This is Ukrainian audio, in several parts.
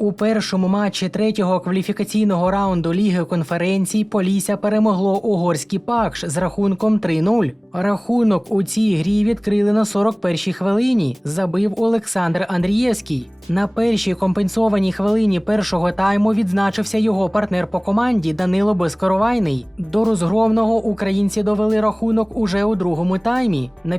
У першому матчі третього кваліфікаційного раунду Ліги конференцій Полісся перемогло угорський Пакш з рахунком 3-0. Рахунок у цій грі відкрили на 41-й хвилині. Забив Олександр Андрієвський. На першій компенсованій хвилині першого тайму відзначився його партнер по команді Данило Безкоровайний. До розгромного українці довели рахунок уже у другому таймі. На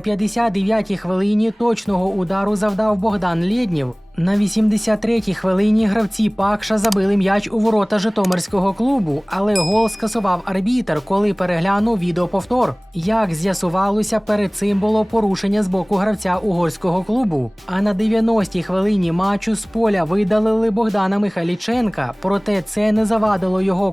59-й хвилині точного удару завдав Богдан Лєднєв. На 83-й хвилині гравці Пакша забили м'яч у ворота Житомирського клубу, але гол скасував арбітер, коли переглянув відеоповтор. Як з'ясувалося, перед цим було порушення з боку гравця угорського клубу. А на 90-й хвилині матчу з поля видалили Богдана Михайліченка, проте це не завадило його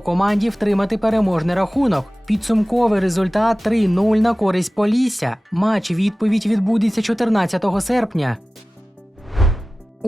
команді втримати переможний рахунок. Підсумковий результат 3-0 на користь Полісся. Матч відповідь відбудеться 14 серпня.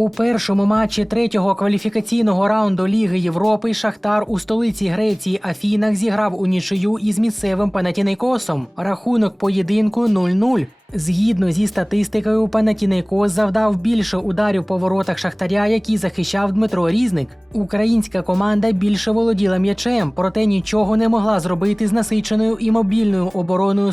У першому матчі третього кваліфікаційного раунду Ліги Європи Шахтар у столиці Греції Афінах зіграв у нічию із місцевим Панатінейкосом. Рахунок поєдинку 0-0. Згідно зі статистикою, Панатінейкос завдав більше ударів по воротах Шахтаря, які захищав Дмитро Різник. Українська команда більше володіла м'ячем, проте нічого не могла зробити з насиченою і мобільною обороною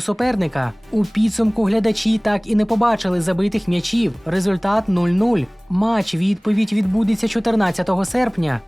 суперника. У підсумку глядачі так і не побачили забитих м'ячів. Результат 0-0. Матч відповідь відбудеться 14 серпня.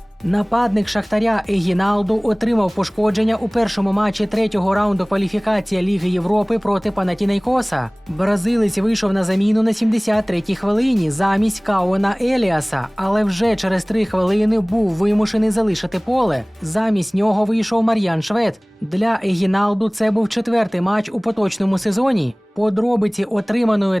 Нападник Шахтаря Егіналду отримав пошкодження у першому матчі третього раунду кваліфікації Ліги Європи проти Панатінейкоса. Бразилець вийшов на заміну на 73-й хвилині замість Кауена Еліаса, але вже через три хвилини був вимушений залишити поле. Замість нього вийшов Мар'ян Швед. Для Егіналду це був четвертий матч у поточному сезоні. Подробиці отриманої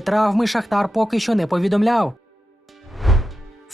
травми Шахтар поки що не повідомляв.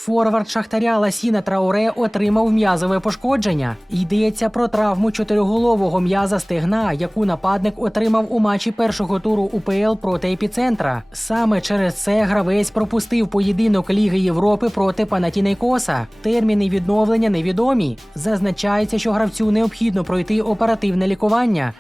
Форвард Шахтаря Ласіна Трауре отримав м'язове пошкодження. Йдеться про травму чотириголового м'яза стегна, яку нападник отримав у матчі першого туру УПЛ проти епіцентра. Саме через це гравець пропустив поєдинок Ліги Європи проти Панатінейкоса. Терміни відновлення невідомі. Зазначається, що гравцю необхідно пройти оперативне лікування.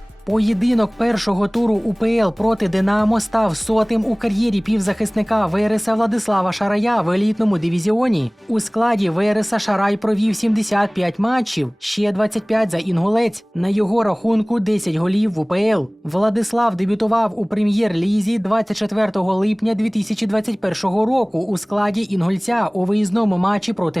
Поєдинок першого туру УПЛ проти Динамо став сотим у кар'єрі півзахисника Вереса Владислава Шарая в елітному дивізіоні. У складі Вереса Шарай провів 75 матчів, ще 25 за інгулець. На його рахунку 10 голів в УПЛ. Владислав дебютував у прем'єр-лізі 24 липня 2021 року у складі інгульця у виїзному матчі проти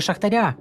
Шахтаря.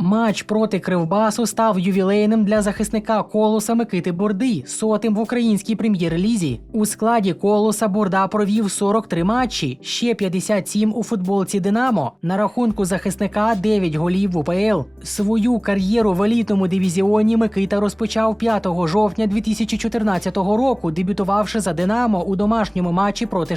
Матч проти Кривбасу став ювілейним для захисника Колоса Микити Бурди, сотим в українській прем'єр-лізі. У складі Колоса Бурда провів 43 матчі, ще 57 у футболці Динамо. На рахунку захисника 9 голів в УПЛ. Свою кар'єру в елітному дивізіоні Микита розпочав 5 жовтня 2014 року, дебютувавши за Динамо у домашньому матчі проти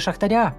Шахтаря.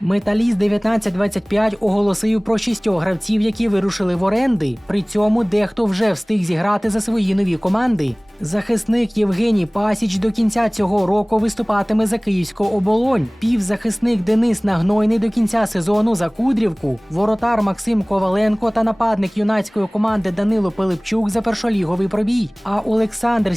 Металіст 1925 оголосив про шістьох гравців, які вирушили в оренди. При цьому дехто вже встиг зіграти за свої нові команди. Захисник Євгеній Пасіч до кінця цього року виступатиме за Київську оболонь. Півзахисник Денис Нагнойний до кінця сезону за Кудрівку. Воротар Максим Коваленко та нападник юнацької команди Данило Пилипчук за першоліговий пробій. А Олександр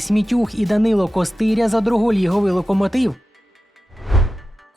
Смітюх і Данило Костиря за друголіговий локомотив.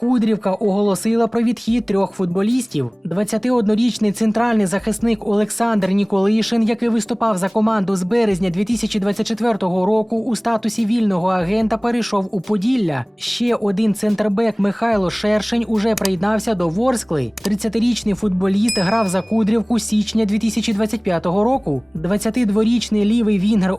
Кудрівка оголосила про відхід трьох футболістів. 21-річний центральний захисник Олександр Ніколишин, який виступав за команду з березня 2024 року у статусі вільного агента, перейшов у Поділля. Ще один центрбек Михайло Шершень уже приєднався до Ворскли. 30-річний футболіст грав за Кудрівку січня 2025 року. 22-річний лівий вінгер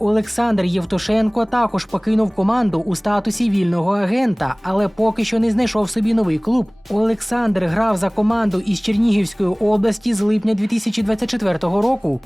Олександр Євтушенко також покинув команду у статусі вільного агента, але поки що не знайшов собі новий клуб. Олександр грав за команду із Чернігівської області з липня 2024 року.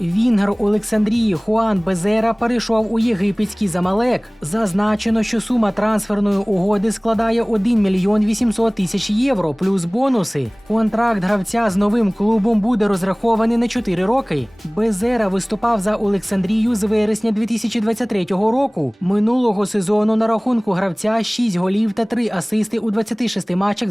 Вінгер Олександрії Хуан Безера перейшов у єгипетський замалек. Зазначено, що сума трансферної угоди складає 1 мільйон 800 тисяч євро плюс бонуси. Контракт гравця з новим клубом буде розрахований на 4 роки. Безера виступав за Олександрію з вересня 2023 року. Минулого сезону на рахунку гравця 6 голів та 3 асисти у 26 матчах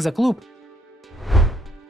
за клуб.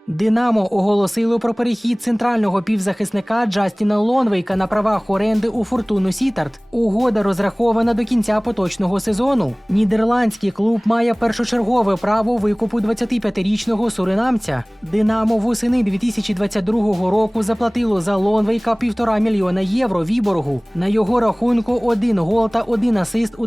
Динамо оголосило про перехід центрального півзахисника Джастіна Лонвейка на правах оренди у Фортуну Сітарт. Угода розрахована до кінця поточного сезону. Нідерландський клуб має першочергове право викупу 25-річного суринамця. Динамо восени 2022 року заплатило за Лонвейка півтора мільйона євро віборгу. На його рахунку один гол та один асист у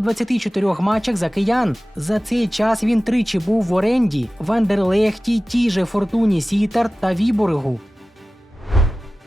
24 матчах за киян. За цей час він тричі був в оренді в Андерлехті, тій же Фортуні Сітарт та Віборгу.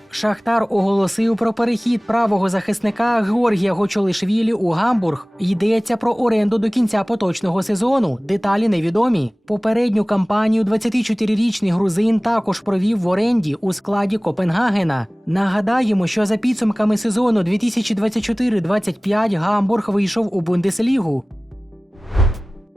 Шахтар оголосив про перехід правого захисника Георгія Гочолишвілі у Гамбург. Йдеться про оренду до кінця поточного сезону. Деталі невідомі. Попередню кампанію 24-річний грузин також провів в оренді у складі Копенгагена. Нагадаємо, що за підсумками сезону 2024-25 Гамбург вийшов у Бундеслігу.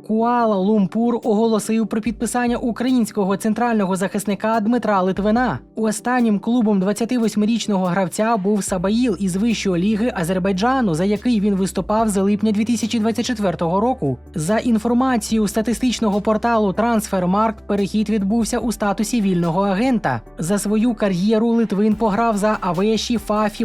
Куала Лумпур оголосив про підписання українського центрального захисника Дмитра Литвина. Останнім клубом 28-річного гравця був Сабаїл із вищої ліги Азербайджану, за який він виступав з липня 2024 року. За інформацією статистичного порталу Трансфермаркт, перехід відбувся у статусі вільного агента. За свою кар'єру Литвин пограв за Авеші, Фафі,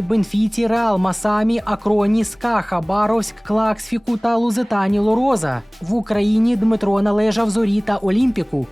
Бенфіці, Реал Масамі, Акроні, Ска, Хабаровськ, Клаксфіку та Лузетані Лороза. В Україні Дмитро належав зорі та Олімпіку.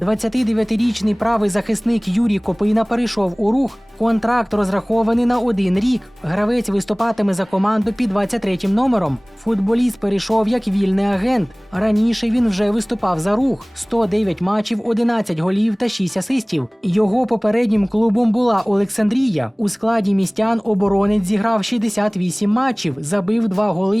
29-річний правий захисник Юрій Копина перейшов у рух. Контракт розрахований на один рік. Гравець виступатиме за команду під 23-м номером. Футболіст перейшов як вільний агент. Раніше він вже виступав за рух: 109 матчів, 11 голів та 6 асистів. Його попереднім клубом була Олександрія. У складі містян оборонець зіграв 68 матчів, забив 2 голи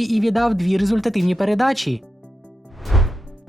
і віддав дві результативні передачі.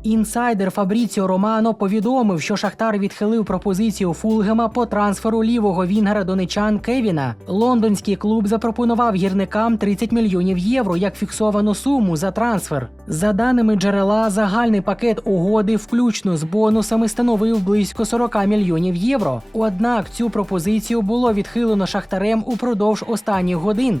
Інсайдер Фабріціо Романо повідомив, що Шахтар відхилив пропозицію Фулгема по трансферу лівого вінгера донечан Кевіна. Лондонський клуб запропонував гірникам 30 мільйонів євро як фіксовану суму за трансфер. За даними джерела, загальний пакет угоди, включно з бонусами, становив близько 40 мільйонів євро. Однак цю пропозицію було відхилено Шахтарем упродовж останніх годин.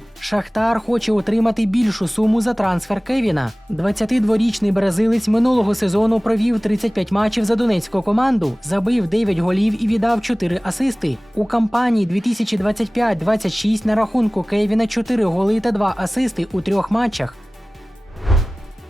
Шахтар хоче отримати більшу суму за трансфер Кевіна. 22-річний бразилець минулого сезону провів 35 матчів за донецьку команду, забив 9 голів і віддав 4 асисти. У кампанії 2025-26 на рахунку Кевіна 4 голи та 2 асисти у трьох матчах.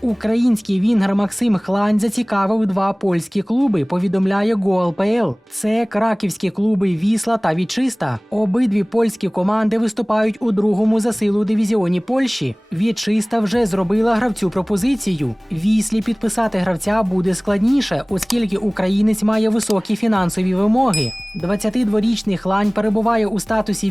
Український вінгер Максим Хлань зацікавив два польські клуби. Повідомляє GoalPL. Це краківські клуби Вісла та Вічиста. Обидві польські команди виступають у другому за силу дивізіоні Польщі. Вічиста вже зробила гравцю пропозицію. Віслі підписати гравця буде складніше, оскільки українець має високі фінансові вимоги. 22-річний хлань перебуває у статусі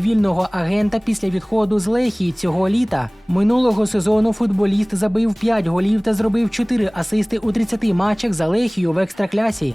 вільного агента після відходу з Лехії цього літа. Минулого сезону футболіст забив 5 голів та зробив 4 асисти у 30 матчах за Лехію в екстраклясі.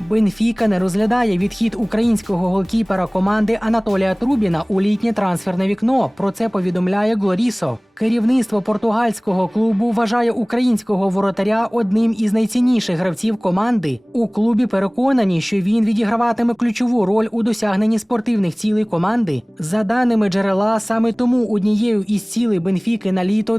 Бенфіка не розглядає відхід українського голкіпера команди Анатолія Трубіна у літнє трансферне вікно. Про це повідомляє Глорісо. Керівництво португальського клубу вважає українського воротаря одним із найцінніших гравців команди. У клубі переконані, що він відіграватиме ключову роль у досягненні спортивних цілей команди. За даними джерела, саме тому однією із цілей Бенфіки на літо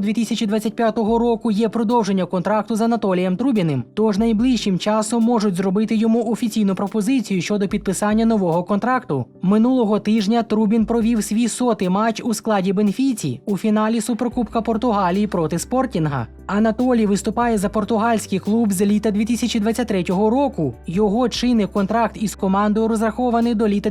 2025 року є продовження контракту з Анатолієм Трубіним. Тож найближчим часом можуть зробити йому офіційну пропозицію щодо підписання нового контракту. Минулого тижня Трубін провів свій сотий матч у складі Бенфіці у фіналі Суперкубка Португалії проти Спортінга. Анатолій виступає за португальський клуб з літа 2023 року. Його чинний контракт із командою розрахований до літа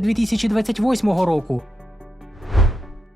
2028 року.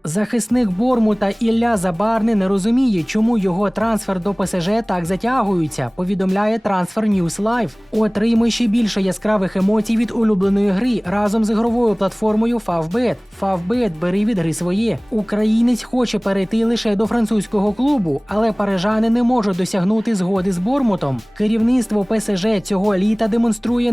Захисник Бормута Ілля Забарний не розуміє, чому його трансфер до ПСЖ так затягується. Повідомляє Transfer News Live. Отримуй ще більше яскравих емоцій від улюбленої гри разом з ігровою платформою Favbet. Favbet бери від гри своє. Українець хоче перейти лише до французького клубу, але парижани не можуть досягнути згоди з Бормутом. Керівництво ПСЖ цього літа демонструє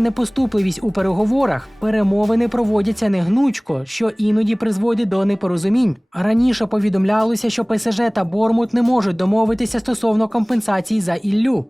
непоступливість у переговорах. Перемовини проводяться негнучко, що іноді призводить до непорозумінь. Раніше повідомлялося, що ПСЖ та Бормут не можуть домовитися стосовно компенсації за Іллю.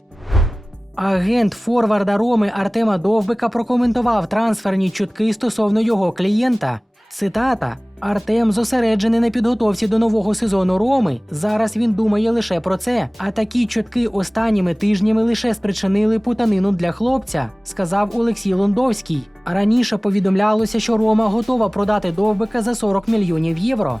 Агент форварда Роми Артема Довбика прокоментував трансферні чутки стосовно його клієнта. Цитата: Артем зосереджений на підготовці до нового сезону Роми. Зараз він думає лише про це. А такі чутки останніми тижнями лише спричинили путанину для хлопця, сказав Олексій Лондовський. Раніше повідомлялося, що Рома готова продати довбика за 40 мільйонів євро.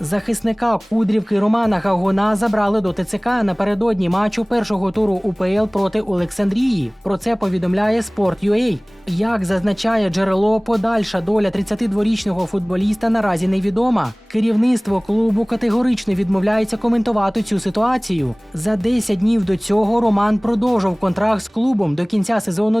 Захисника Кудрівки Романа Гагуна забрали до ТЦК напередодні матчу першого туру УПЛ проти Олександрії. Про це повідомляє Sport.ua. Як зазначає джерело, подальша доля 32-річного футболіста наразі невідома. Керівництво клубу категорично відмовляється коментувати цю ситуацію. За 10 днів до цього Роман продовжив контракт з клубом до кінця сезону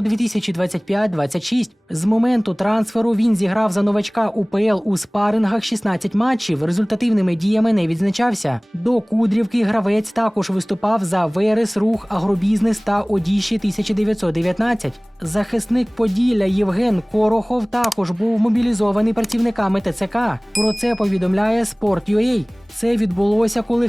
2025-26. З моменту трансферу він зіграв за новачка УПЛ у спарингах 16 матчів. Результативними діями не відзначався. До Кудрівки гравець також виступав за Верес, Рух, Агробізнес та Одіші 1919. Захисник Поділля Євген Корохов також був мобілізований працівниками ТЦК. Про це повідомляє Sport.ua. Це відбулося, коли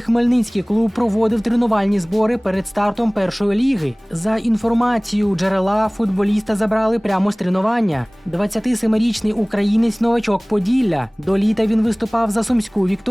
Хмельницький клуб проводив тренувальні збори перед стартом першої ліги. За інформацією джерела, футболіста забрали прямо з тренування. 27-річний українець новачок Поділля. До літа він виступав за сумську Вікторію.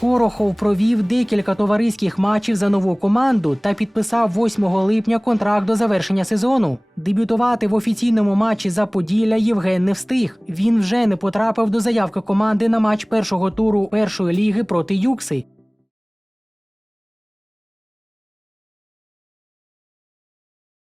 Корохов провів декілька товариських матчів за нову команду та підписав 8 липня контракт до завершення сезону. Дебютувати в офіційному матчі за Поділля Євген не встиг. Він вже не потрапив до заявки команди на матч першого туру першої ліги проти Юкси.